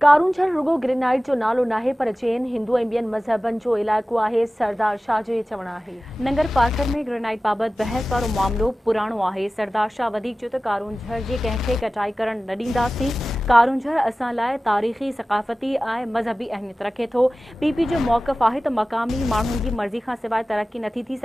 कारूंझर रुगो ग्रेनाइट जो नालो नाहे, पर चेन हिंदू ऐं ॿियनि मज़हबनि जो इलाइक़ो आहे, सरदार शाह जो चवणु आहे। नंगर पार्कर में ग्रेनाइट बाबति बहस वारो मामिलो पुराणो आहे। सरदार शाह वधीक कारूंझर जी कंहिंखे कटाई करणु न ॾींदासीं। कारूंझर, असां लाइ तारीख़ी सक़ाफ़ती मज़हबी अहमियत रखे तो पी पी जो मौक़फ़ है त मक़ामी माण्हुनि की मर्ज़ी खां सवाइ तरक़ी नथी थी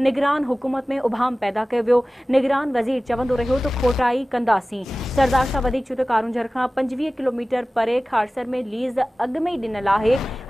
निगरान हुकूमत में उभाम पैदा वियो। निगरान वज़ीर चवन रो तो खोटाई कंदासीं। सरदार शाह वधीक त कारूंझर खां किलोमीटर परे खारसर में लीज़ अॻु में ई ॾिनल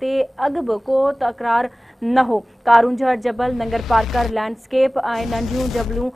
ते अॻु बि को तकरार न हो कारूंझर जबल नंगर पार्कर लैंडस्केप ऐं जबलूं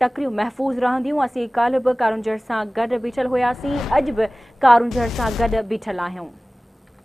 टकरियूं महफ़ूज़ रहंदियूं असीं कल्ह बि कारूंझर सां गॾु बीठल हुयासीं अॼु बि कारूंझर सां गॾु बीठल आहियूं